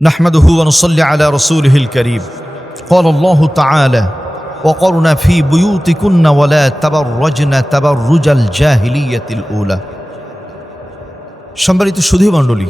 نحمده ونصلي على رسوله الكريم قال الله تعالى وقرنا في بيوتكن ولا تبرجن تبرج الجاهلية الأولى সম্মানিত সুধী মণ্ডলী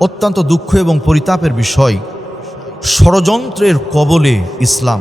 অত্যন্ত দুঃখ এবং পরিতাপের বিষয় ষড়যন্ত্রের কবলে ইসলাম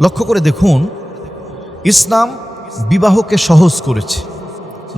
লক্ষ্য করে দেখুন ইসলাম বিবাহকে সহজ করেছে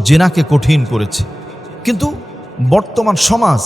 জেনাকে কঠিন করেছে কিন্তু বর্তমান সমাজ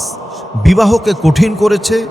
বিবাহকে কঠিন করেছে,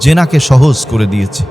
জেনাকে সহজ করে দিয়েছে।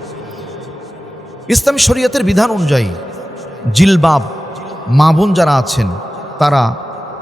ইসলামী শরীয়তের বিধান অনুযায়ী, জিলবাব, মা বোন যারা আছেন, তারা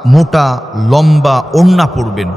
মোটা, লম্বা, ওড়না পরবেন।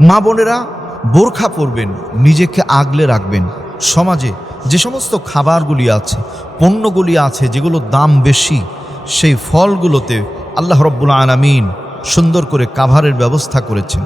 মা বোনেরা বোরখা পরবেন, নিজেকে আগলে রাখবেন। সমাজে যে সমস্ত খাবারগুলি আছে, পণ্যগুলি আছে, যেগুলোর দাম বেশি, সেই ফলগুলোতে আল্লাহ রব্বুল আলামিন সুন্দর করে কাভারের ব্যবস্থা করেছেন।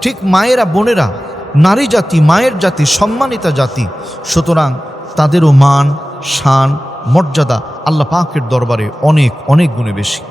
ঠিক মায়েরা, বোনেরা নারী জাতি, মায়ের জাতি, সম্মানিতা জাতি। সুতরাং তাদেরও মান, শান, মর্যাদা আল্লাহ পাকের দরবারে অনেক অনেক গুণে বেশি।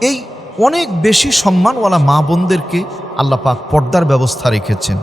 এই অনেক বেশি সম্মানওয়ালা মা বোনদেরকে আল্লাহ পাক পর্দার ব্যবস্থা রেখেছেন।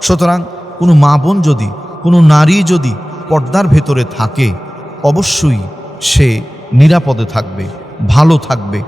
সুতরাং কোনো মা বোন যদি, কোনো নারী যদি পর্দার ভেতরে থাকে, অবশ্যই সে নিরাপদে থাকবে, ভালো থাকবে।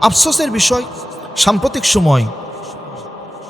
আফসোসের বিষয়, সাম্প্রতিক সময়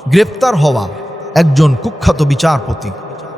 গ্রেপ্তার হওয়া একজন কুখ্যাত বিচারপতি।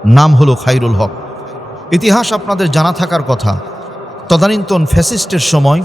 নাম হলো খাইরুল হক। ইতিহাস আপনাদের জানা থাকার কথা, তদানীন্তন ফ্যাসিস্টের সময়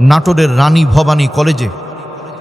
নাটোরের রানী ভবানী কলেজে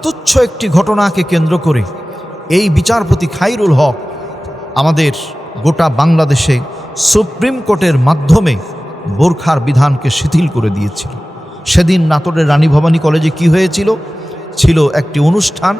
তুচ্ছ একটি ঘটনাকে কেন্দ্র করে এই বিচারপতি খাইরুল হক আমাদের গোটা বাংলাদেশে সুপ্রিম কোর্টের মাধ্যমে বোরখার বিধানকে শিথিল করে দিয়েছিল। সেদিন নাটোরের রানী ভবানী কলেজে কি হয়েছিল? ছিল একটি অনুষ্ঠান,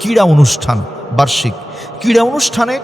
ক্রীড়া অনুষ্ঠান, বার্ষিক। ক্রীড়া অনুষ্ঠানে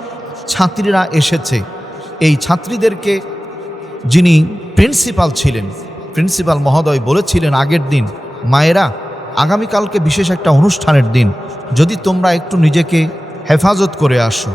ছাত্রীরা এসেছে। এই ছাত্রীদেরকে যিনি প্রিন্সিপাল ছিলেন, প্রিন্সিপাল মহোদয় বলেছিলেন আগের দিন, মায়েরা, আগামীকালকে বিশেষ একটা অনুষ্ঠানের দিন। যদি তোমরা একটু নিজেকে হেফাজত করে আসো,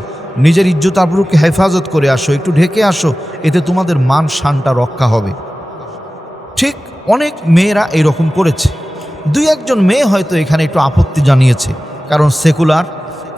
নিজের ইজ্জত আবরুকে হেফাজত করে আসো, একটু ঢেকে আসো, এতে তোমাদের মান শানটা রক্ষা হবে। ঠিক অনেক মেয়েরা এরকম করেছে। দুই একজন মেয়ে হয়তো এখানে একটু আপত্তি জানিয়েছে, কারণ সেকুলার,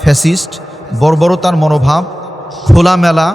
ফ্যাসিস্ট বর্বরতার মনোভাব, খোলামেলা,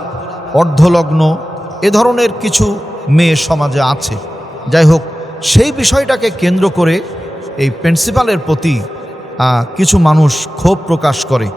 অর্ধলগ্ন, এ ধরনের কিছু মেয়ে সমাজে আছে। যাই হোক, সেই বিষয়টাকে কেন্দ্র করে এই প্রিন্সিপালের প্রতি কিছু মানুষ ক্ষোভ প্রকাশ করে,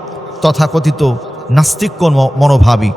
তথাকথিত নাস্তিক্য ম- মনোভাবী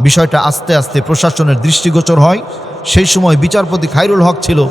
বিষয়টা আস্তে আস্তে প্রশাসনের দৃষ্টিগোচর হয়। সেই সময় বিচারপতি খাইরুল হক ছিল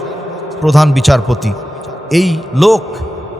প্রধান বিচারপতি। এই লোক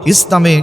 ইসলামে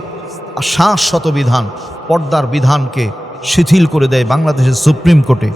শাশ্বত বিধান, পর্দার বিধানকে শিথিল করে দেয় বাংলাদেশের সুপ্রিম কোর্টে।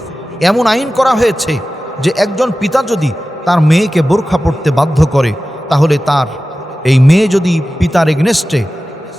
এমন আইন করা হয়েছে যে একজন পিতা যদি তার মেয়েকে বোরখা পড়তে বাধ্য করে, তাহলে তার এই মেয়ে যদি পিতার এগনেস্টে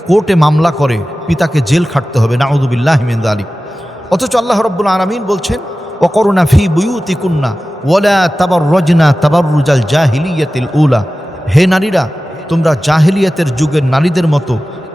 কোর্টে মামলা করে, পিতাকে জেল খাটতে হবে নাউদুবিল্লাহ হিমেন্দ আলী অথচ আল্লাহ রব্বুল আলমিন বলছেন ও করুণা ফি বুয়ুতি কুন্না ওলা তাবার রজনা তাবার রুজাল জাহিলিয়াতিল উলা। হে নারীরা, তোমরা জাহিলিয়াতের যুগের নারীদের মতো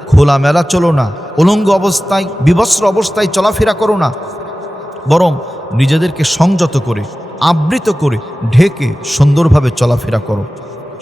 খোলামেলা চলো না, উলঙ্গ অবস্থায়, বিবস্ত্র অবস্থায় চলাফেরা করো না। বরং নিজেদেরকে সংযত করে, আবৃত করে ঢেকে সুন্দরভাবে চলাফেরা করো।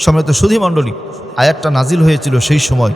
সম্রাট সুধী মণ্ডলী আয়াতটা নাজিল হয়েছিল সেই সময়,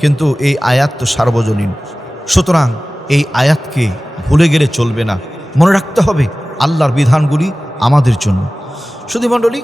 কিন্তু এই আয়াত তো সার্বজনীন। সুতরাং এই আয়াতকে ভুলে গেলে চলবে না। মনে রাখতে হবে, আল্লাহর বিধানগুলি আমাদের জন্য। সুধী মণ্ডলী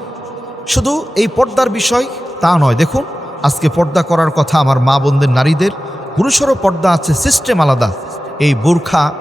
শুধু এই পর্দার বিষয় তা নয়, দেখুন আজকে পর্দা করার কথা আমার মা বোনদের নারীদের, পুরুষেরও পর্দা আছে সিস্টেম আলাদা। এই বোরখা,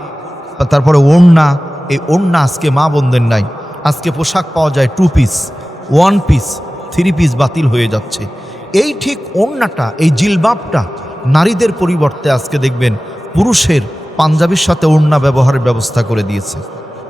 তারপরে ওড়না, এই ওড়না আজকে মা বোনদের নাই। আজকে পোশাক পাওয়া যায় two piece one piece three piece বাতিল হয়ে যাচ্ছে। এই ঠিক ওড়নাটা, এই জিলবাবটা নারীদের পরিবর্তে আজকে দেখবেন পুরুষের পাঞ্জাবির সাথে ওড়না ব্যবহারের ব্যবস্থা করে দিয়েছে।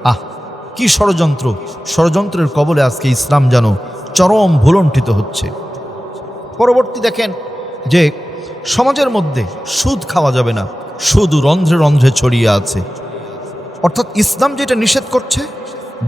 আহ, কি ষড়যন্ত্র। ষড়যন্ত্রের কবলে আজকে ইসলাম যেন চরম ভুলণ্ঠিত হচ্ছে। পরবর্তী দেখেন যে সমাজের মধ্যে সুদ খাওয়া যাবে না, সুদ রন্ধ্রে রন্ধ্রে ছড়িয়ে আছে। অর্থাৎ ইসলাম যেটা নিষেধ করছে,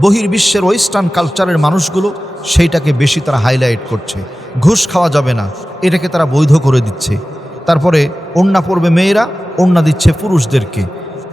বহির্বিশ্বের ওয়েস্টার্ন কালচারের মানুষগুলো সেইটাকে বেশি তারা হাইলাইট করছে। ঘুষ খাওয়া যাবে না, এটাকে তারা বৈধ করে দিচ্ছে। তারপরে ওড়না পরবে মেয়েরা, ওড়না দিচ্ছে পুরুষদেরকে।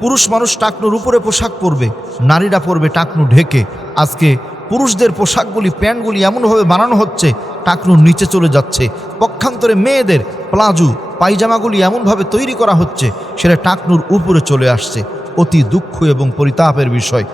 পুরুষ মানুষ টাকনুর উপরে পোশাক পরবে, নারীরা পরবে টাকনু ঢেকে। আজকে পুরুষদের পোশাকগুলি, প্যান্টগুলি এমনভাবে বানানো হচ্ছে টাকনুর নিচে চলে যাচ্ছে। পক্ষান্তরে মেয়েদের প্লাজু পায়জামাগুলি এমনভাবে তৈরি করা হচ্ছে, সেটা টাকনুর উপরে চলে আসছে। অতি দুঃখ এবং পরিতাপের বিষয়।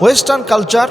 ওয়েস্টার্ন কালচার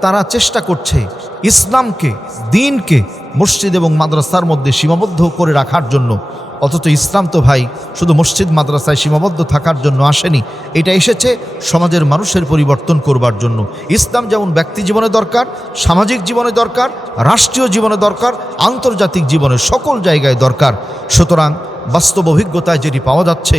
তারা চেষ্টা করছে ইসলামকে, দিনকে মসজিদ এবং মাদ্রাসার মধ্যে সীমাবদ্ধ করে রাখার জন্য। অথচ ইসলাম তো ভাই শুধু মসজিদ, মাদ্রাসায় সীমাবদ্ধ থাকার জন্য আসেনি। এটা এসেছে সমাজের মানুষের পরিবর্তন করবার জন্য। ইসলাম যেমন ব্যক্তি জীবনে দরকার, সামাজিক জীবনে দরকার, রাষ্ট্রীয় জীবনে দরকার, আন্তর্জাতিক জীবনে সকল জায়গায় দরকার। সুতরাং বাস্তব অভিজ্ঞতায় যেটি পাওয়া যাচ্ছে,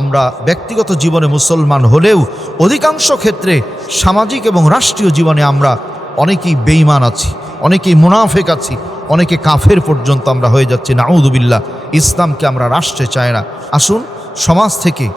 আমরা ব্যক্তিগত জীবনে মুসলমান হলেও অধিকাংশ ক্ষেত্রে সামাজিক এবং রাষ্ট্রীয় জীবনে আমরা অনেকেই বেইমান আছি, অনেকেই মুনাফেক আছি। অনেকে কাফের পর্যন্ত আমরা হয়ে যাচ্ছি নাউদুবিল্লাহ ইসলামকে আমরা রাষ্ট্রে চাই না। আসুন, সমাজ থেকে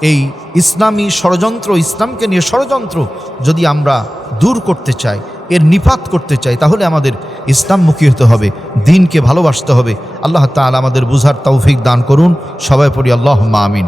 এই ইসলামী ষড়যন্ত্র, ইসলামকে নিয়ে ষড়যন্ত্র যদি আমরা দূর করতে চাই, এর নিপাত করতে চাই, তাহলে আমাদের ইসলামমুখী হতে হবে, দিনকে ভালোবাসতে হবে। আল্লাহ তাআলা আমাদের বুঝার তৌফিক দান করুন। সবাই পড়ি আল্লাহ আমিন।